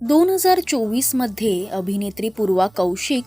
दोन हजार चोवीसमध्ये अभिनेत्री पूर्वा कौशिक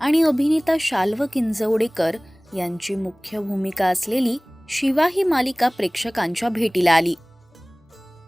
आणि अभिनेता शाल्व किंजवडेकर यांची मुख्य भूमिका असलेली शिवा ही मालिका प्रेक्षकांच्या भेटीला आली.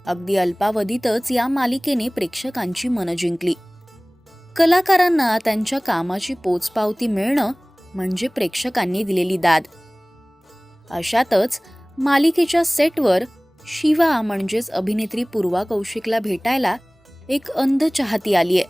अगदी अल्पावधीतच या मालिकेने प्रेक्षकांची मनं जिंकली. कलाकारांना त्यांच्या कामाची पोचपावती मिळणं म्हणजे प्रेक्षकांनी दिलेली दाद. अशातच मालिकेच्या सेटवर शिवा म्हणजेच अभिनेत्री पूर्वा कौशिकला भेटायला एक अंध चाहती आहे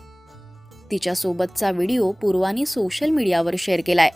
तिच्यासोबतचा व्हिडिओ पूर्वाने सोशल मीडियावर शेअर केलाय.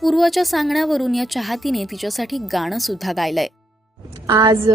पूर्वाच्या सांगण्यावरून या चाहतीने तिच्यासाठी गाणं सुद्धा गायलंय. आज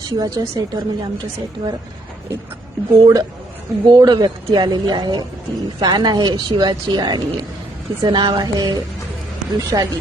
शिवाच्या सेटवर म्हणजे आमच्या सेटवर एक गोड गोड व्यक्ती आलेली आहे. ती फॅन आहे शिवाची आणि तिचं नाव आहे वृषाली.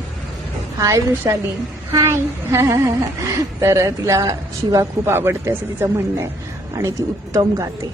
हाय वृषाली हाय. तर तिला शिवा खूप आवडते असं तिचं म्हणणं आहे. आणि ती उत्तम गाते.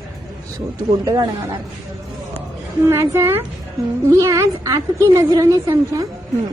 सो तू कोणतं गाणं गाणार? माझा? मी आज आपकी नजरोने समजा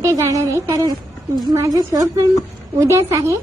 ते गाणार आहे. कारण माझं स्वर पण उद्याच आहे.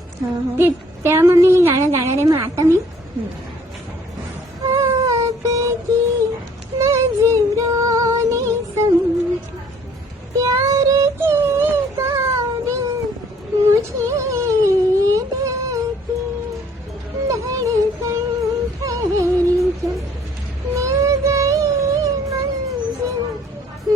ते तेव्हा मग मी गाणं गाणार आहे. मग आता मी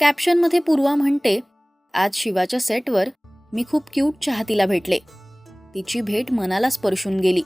कॅप्शनमध्ये पूर्वा म्हणते आज शिवाच्या सेटवर मी खूप क्यूट चाहतीला भेटले. तिची भेट मनाला स्पर्शून गेली.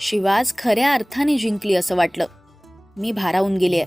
शिवा आज खऱ्या अर्थाने जिंकली असं वाटलं. मी भारावून गेले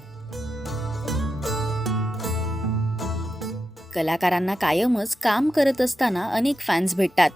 कलाकारांना कायमच काम करत असताना अनेक फॅन्स भेटतात.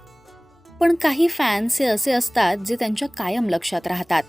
पण काही फॅन्स हे असे असतात जे त्यांच्या कायम लक्षात राहतात.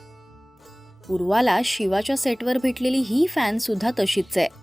पूर्वाला शिवाच्या सेटवर भेटलेली ही फॅन सुद्धा तशीच आहे.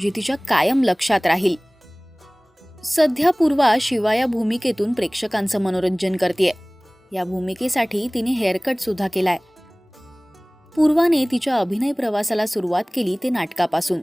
जी तिच्या कायम लक्षात राहील. सध्या पूर्वा शिवा या भूमिकेतून प्रेक्षकांचं मनोरंजन करते या भूमिकेसाठी तिने हेअरकट सुद्धा केलाय. पूर्वाने तिच्या अभिनय प्रवासाला सुरुवात केली ते नाटकापासून.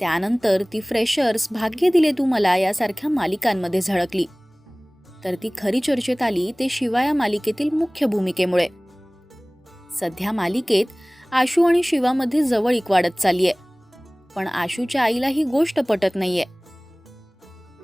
त्यानंतर ती फ्रेशर्स भाग्य दिले तू मला यासारख्या मालिकांमध्ये झळकली. तर ती खरी चर्चेत आली ते शिवा या मालिकेतील मुख्य भूमिकेमुळे. सध्या मालिकेत आशू आणि शिवामध्ये जवळ जवळीक वाढत आहे पण आशूच्या आईला ही गोष्ट पटत नाहीये.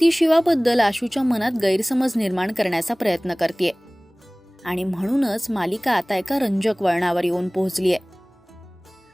ती शिवाबद्दल आशूच्या मनात गैरसमज निर्माण करण्याचा प्रयत्न करते आणि म्हणूनच मालिका आता एका रंजक वळणावर येऊन पोहोचलीये.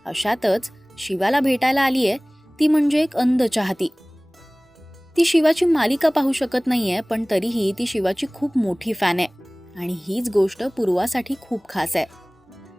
अशातच शिवाला भेटायला आलीये ती म्हणजे एक अंध चाहती. ती शिवाची मालिका पाहू शकत नाहीये पण तरीही ती शिवाची खूप मोठी फॅन आहे. आणि हीच गोष्ट पूर्वासाठी खूप खास आहे.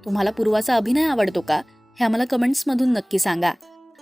तुम्हाला पूर्वाचा अभिनय आवडतो का? हे आम्हाला कमेंट्समधून नक्की सांगा.